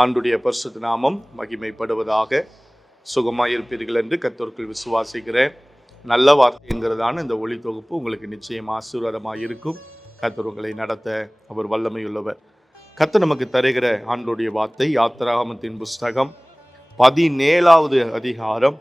ஆண்டுடைய பரிசுத்த நாமம் மகிமைப்படுவதாக சுகமாயிருப்பீர்கள் என்று கத்தோர்கள் விசுவாசிக்கிறேன். நல்ல வார்த்தைங்கிறதான இந்த ஒளி தொகுப்பு உங்களுக்கு நிச்சயம் ஆசீர்வாதமாக இருக்கும் கத்தர் உங்களை நடத்த அவர் வல்லமையுள்ளவர். கத்தர் நமக்கு தருகிற ஆண்டுடைய வார்த்தை யாத்திராகமத்தின் புஸ்தகம் பதினேழாவது அதிகாரம்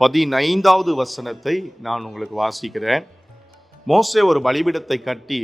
பதினைந்தாவது வசனத்தை நான் உங்களுக்கு வாசிக்கிறேன். மோசே ஒரு பலிபிடத்தை கட்டி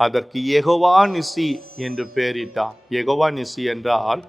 அதற்கு எகோவா நிசி என்று பெயரிட்டார். எகோவா நிசி என்றால்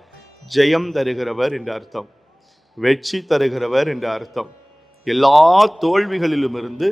ஜெயம் தருகிறவர் என்று அர்த்தம். வெற்றி தருகிறவர் என்று அர்த்தம். எல்லா தோல்விகளிலும் இருந்து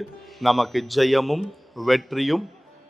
நமக்கு ஜெயமும் வெற்றியும்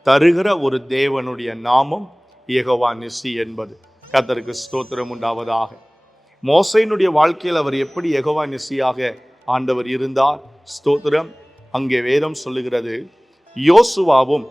தருகிற ஒரு தேவனுடைய நாமம் யெகோவா நிசி என்பது. கத்தருக்கு ஸ்தோத்திரம் உண்டாவதாக. மோசையினுடைய வாழ்க்கையில் அவர் எப்படி எகவா நிசியாக ஆண்டவர் இருந்தார்? ஸ்தோத்திரம். அங்கே வேதம் சொல்லுகிறது யோசுவாவும்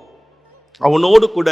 அவனோடு கூட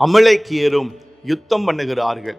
அமலேக்கியரும் யுத்தம் பண்ணுகிறார்கள்.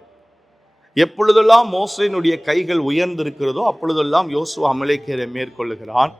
எப்பொழுதெல்லாம் மோசையினுடைய கைகள் உயர்ந்திருக்கிறதோ அப்பொழுதெல்லாம் யோசுவா அமலேக்கியரை மேற்கொள்ளுகிறான்.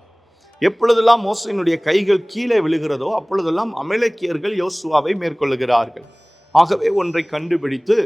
எப்பொழுதெல்லாம் மோசையினுடைய கைகள் கீழே விழுகிறதோ அப்பொழுதெல்லாம் அமலேக்கியர்கள் யோசுவாவை மேற்கொள்ளுகிறார்கள். ஆகவே ஒன்றை கண்டுபிடித்து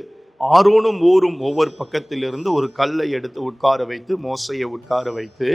ஆரோனும் ஊரும் ஒவ்வொரு பக்கத்திலிருந்து ஒரு கல்லை எடுத்து உட்கார வைத்து மோசையை உட்கார வைத்து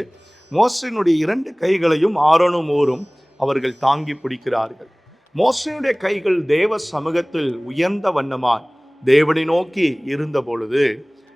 மோசையினுடைய இரண்டு கைகளையும் ஆரோனும் ஊரும் அவர்கள் தாங்கி பிடிக்கிறார்கள். மோசையினுடைய கைகள் தேவ சமூகத்தில் உயர்ந்த வண்ணமாய் தேவனை நோக்கி இருந்த பொழுது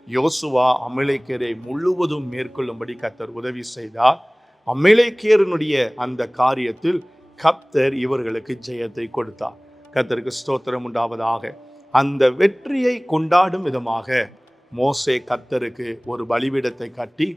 யோசுவா அமலேக்கியரை முழுவதும் மேற்கொள்ளும்படி கத்தர் உதவி செய்தார். அமிலைக்கேரனுடைய அந்த காரியத்தில் கப்தர் இவர்களுக்கு ஜெயத்தை கொடுத்தார். கத்தருக்கு ஸ்தோத்திரம் உண்டாவதாக. அந்த வெற்றியை கொண்டாடும் விதமாக மோசே கத்தருக்கு ஒரு பலிபீடத்தை கட்டி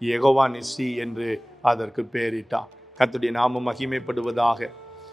எகோவா நிசி என்று அதற்கு பெயரிட்டார். கத்துடைய நாமம் மகிமைப்படுவதாக.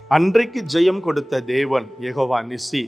அன்றைக்கு ஜெயம் கொடுத்த தேவன் எகோவா நிசி.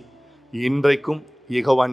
இன்றைக்கும் யெகோவா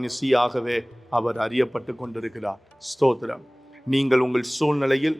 அவர் அறியப்பட்டு கொண்டிருக்கிறார். ஸ்தோத்திரம். நீங்கள் உங்கள் சூழ்நிலையில்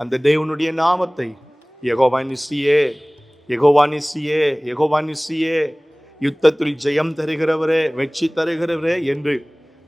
அந்த தேவனுடைய நாமத்தை யெகோவா யகோவானிசியே யகோவானிசியே யுத்தத்தில் ஜெயம் தருகிறவரே வெற்றி தருகிறவரே என்று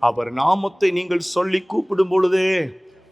அவர் நாமத்தை நீங்கள் சொல்லி கூப்பிடும் பொழுதே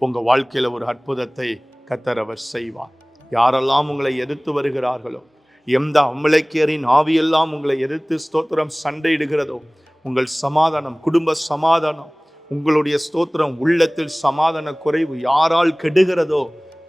உங்கள் வாழ்க்கையில் ஒரு அற்புதத்தை கத்தரவர் செய்வார். யாரெல்லாம் உங்களை எதிர்த்து வருகிறார்களோ எந்த அமலைக்கியரின் ஆவியெல்லாம் உங்களை எதிர்த்து ஸ்தோத்திரம் சண்டையிடுகிறதோ உங்கள் சமாதானம் குடும்ப சமாதானம் உங்களுடைய ஸ்தோத்திரம் உள்ளத்தில் சமாதான குறைவு யாரால் கெடுகிறதோ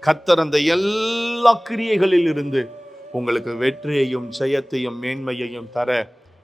கத்தர் அந்த எல்லா கிரியைகளில் இருந்து உங்களுக்கு வெற்றியையும் ஜெயத்தையும் மேன்மையையும் தர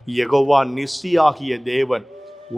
எகோவா நிசியாகிய தேவன்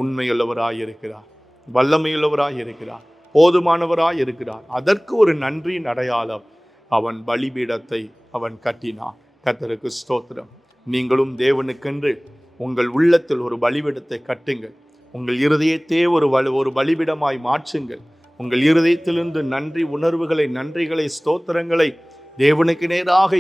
உண்மையுள்ளவராய் இருக்கிறார் வல்லமையுள்ளவராய் இருக்கிறார் போதுமானவராய் இருக்கிறார் அதற்கு ஒரு நன்றியின் அடையாளம் அவன் பலிபீடத்தை அவன் கட்டினான். கத்தருக்கு ஸ்தோத்திரம். நீங்களும் தேவனுக்கென்று உங்கள் உள்ளத்தில் ஒரு பலிபீடத்தை கட்டுங்கள். உங்கள் இருதயத்தே ஒரு வலு ஒரு பலிபீடமாய் மாற்றுங்கள். உங்கள் இருதயத்திலிருந்து நன்றி உணர்வுகளை நன்றிகளை ஸ்தோத்திரங்களை தேவனுக்கு நேராக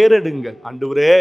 ஏறெடுங்கள். அன்றுவரே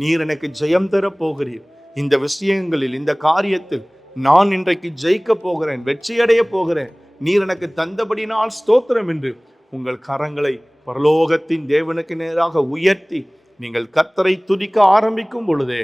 நீர் எனக்கு ஜெயம் தரப்போகிறீர் இந்த விஷயங்களில் இந்த காரியத்தில் நான் இன்றைக்கு ஜெயிக்க போகிறேன் வெற்றியடைய போகிறேன். நீர் எனக்கு தந்தபடினால் ஸ்தோத்திரம் என்று உங்கள் கரங்களை பரலோகத்தின் தேவனுக்கு நேராக உயர்த்தி நீங்கள் கத்தரை துதிக்க ஆரம்பிக்கும் பொழுதே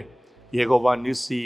ஏகோவா நிசி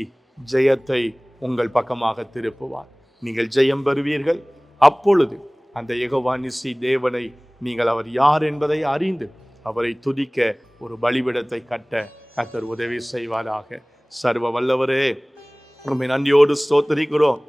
ஜெயத்தை உங்கள் பக்கமாக திருப்புவார். நீங்கள் ஜெயம் பெறுவீர்கள். அப்பொழுது அந்த யகோவா நிசி தேவனை நீங்கள் அவர் யார் என்பதை அறிந்து அவரை துதிக்க ஒரு பலிபிடத்தை கட்ட அத்தர் உதவி செய்வாராக. சர்வ வல்லவரே உண்மை நன்றியோடு ஸ்தோத்தரிக்கிறோம்.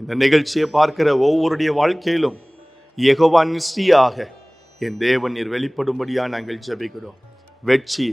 இந்த நிகழ்ச்சியை பார்க்கிற ஒவ்வொருடைய வாழ்க்கையிலும் யகோவா நிச்சயாக என் தேவன் நீர் வெளிப்படும்படியாக நாங்கள் ஜபிக்கிறோம். வெற்றி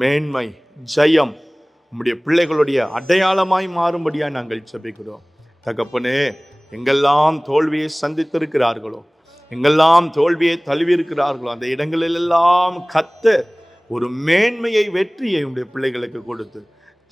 மேன்மை ஜெயம் உம்முடைய பிள்ளைகளுடைய அடையாளமாய் மாறும்படியாக நாங்கள் செபிக்கிறோம் தகப்பனே எங்கெல்லாம் தோல்வியை சந்தித்திருக்கிறார்களோ எங்கெல்லாம் தோல்வியை தழுவியிருக்கிறார்களோ அந்த இடங்களிலெல்லாம் கத்த ஒரு மேன்மையை வெற்றியை உடைய பிள்ளைகளுக்கு கொடுத்து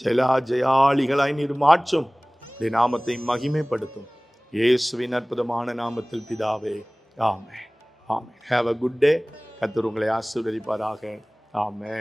ஜெலா ஜெயாளிகளாய் நீர் மாற்றும். இந்த நாமத்தை மகிமைப்படுத்தும். இயேசுவின் அற்புதமான நாமத்தில் பிதாவே ஆமே ஆமே ஹேவ் அ குட் டே கத்தர் உங்களை ஆசீர்வதிப்பாராக. ஆமே